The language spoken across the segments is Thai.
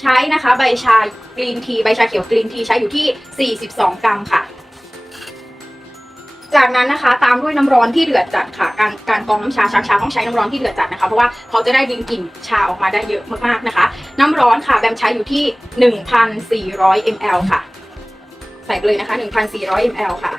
ใช้นะคะใบชากรีนทีใบชาเขียวกรีนทีใช้อยู่ที่ 42 กรัมค่ะ จากนั้นนะคะตามด้วยน้ำร้อนที่เดือดจัดค่ะ การการกรองน้ำชาชาชาต้องใช้น้ำร้อนที่เดือดจัดนะคะ เพราะว่าเขาจะได้ดึงกลิ่นชาออกมาได้เยอะมากๆนะคะ น้ำร้อนค่ะแบมใช้อยู่ที่ 1,400 ml ค่ะ ใส่ไปเลยนะคะ 1,400 ml ค่ะ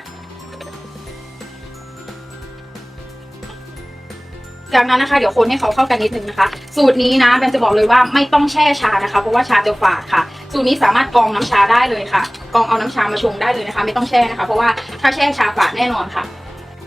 จากนั้นนะคะเดี๋ยวคนให้เขาเข้ากันนิดนึงนะคะ สูตรนี้นะแบมจะบอกเลยว่าไม่ต้องแช่ชานะคะ เพราะว่าชาจะฝาดค่ะ สูตรนี้สามารถกรองน้ำชาได้เลยค่ะกรองเอาน้ำชามาชงได้เลยนะคะ ไม่ต้องแช่นะคะ เพราะว่าถ้าแช่ชาฝาดแน่นอนค่ะ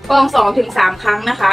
กรองสองถึงสามครั้งนะคะ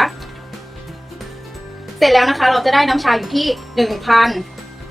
เสร็จแล้วนะคะเราจะได้น้ำชาอยู่ที่หนึ่งพัน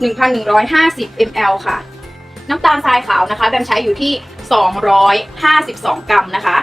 หนึ่งพันหนึ่งร้อยห้าสิบมลค่ะ น้ำตาลทรายขาวนะคะแบมใช้อยู่ที่สองร้อยห้าสิบสองกรัมนะคะ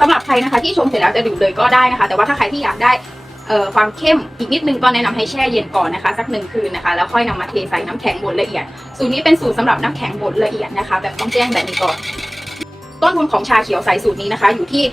สำหรับใครนะคะที่ชงเสร็จแล้วจะดื่มเลยก็ได้นะคะ แต่ว่าถ้าใครที่อยากได้ ความเข้มอีกนิดนึงก็แนะนำให้แช่เย็นก่อนนะคะ สักหนึ่งคืนนะคะแล้วค่อยนำมาเทใส่น้ำแข็งบดละเอียด สูตรนี้เป็นสูตรสำหรับน้ำแข็งบดละเอียดนะคะ แบบต้องแจ้งแบบนี้ก่อนต้นทุนของชาเขียวใสสูตรนี้นะคะ อยู่ที่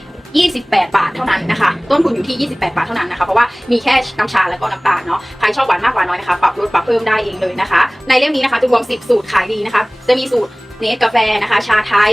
28 บาทเท่านั้นนะคะ ต้นทุนอยู่ที่ 28 บาทเท่านั้นนะคะ เพราะว่ามีแค่น้ำชาแล้วก็น้ำตาลเนาะ ใครชอบหวานมากหวานน้อยนะคะ ปรับลดปรับเพิ่มได้เองเลยนะคะ ในเล่มนี้นะคะจะรวม 10 สูตรขายดีนะคะ จะมีสูตรเนสกาแฟนะคะ ชาไทย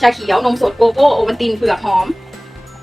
ชาเขียว นมสดโกโก้ โอวัลติน เผือกหอม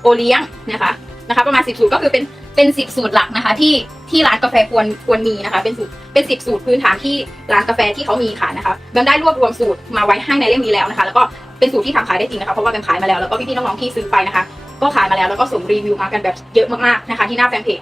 โอเลี้ยงนะคะ นะคะ ประมาณ 10 สูตรก็คือเป็น เป็น10สูตรหลักนะคะ ที่ที่ร้านกาแฟควรควรมีนะคะ เป็นสูตรเป็น10สูตรพื้นฐานที่ร้านกาแฟที่เขามีขายนะคะแบมได้รวบรวมสูตรมาไว้ให้ในเล่มนี้แล้วนะคะ แล้วก็เป็นสูตรที่ทำขายได้จริงนะคะเพราะว่าแบมขายมาแล้วแล้วก็พี่ๆน้องๆที่ซื้อไปนะคะ ก็ขายมาแล้วแล้วก็ส่งรีวิวมากันแบบเยอะมากๆนะคะ ที่หน้าแฟนเพจ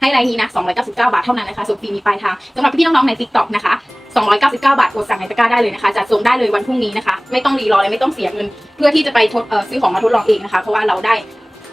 ให้รายนี้นะ299 บาทเท่านั้นนะคะส่งฟรีมีปลายทางสำหรับพี่ๆน้องๆใน TikTok นะคะ 299 บาทกดสั่งในตะกร้าได้เลยนะคะจัดส่งได้เลยวันพรุ่งนี้นะคะ ไม่ต้องรีรอเลยไม่ต้องเสียเงิน เพื่อที่จะไปทดเอ่อซื้อของมาทดลองเองนะคะ เพราะว่าเราได้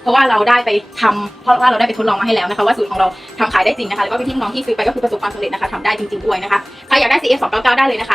เพราะว่าเราได้ไปทำเพราะว่าเราได้ไปทดลองมาให้แล้วนะคะว่าสูตรของเราทำขายได้จริงนะคะแล้วก็พี่น้องที่ซื้อไปก็คือประสบความสำเร็จนะคะทำได้จริงๆด้วยนะคะใครอยากได้ CF 299ได้เลยนะคะ